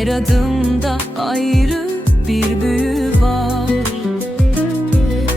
Her adımda ayrı bir büyü var.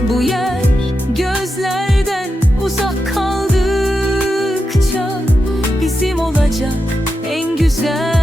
Bu yer gözlerden uzak kaldıkça Bizim olacak en güzel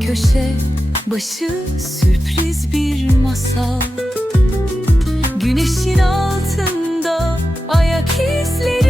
Köşe başı sürpriz bir masal. Güneşin altında ayak izleri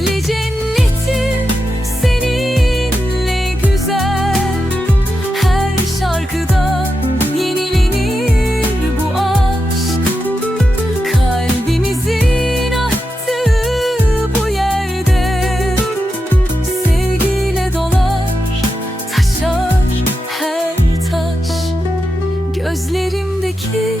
Gözlerimdeki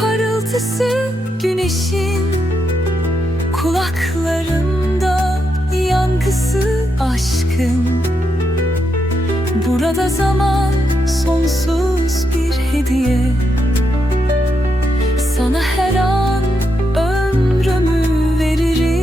parıltısı güneşin Kulaklarımda yankısı aşkın. Burada zaman sonsuz bir hediye. Sana her an ömrümü veririm.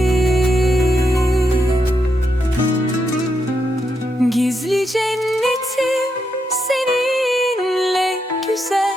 Gizli cennetim güzel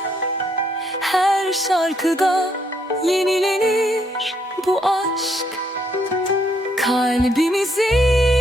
Her şarkıda yenilenir bu aşk. Kalbimizin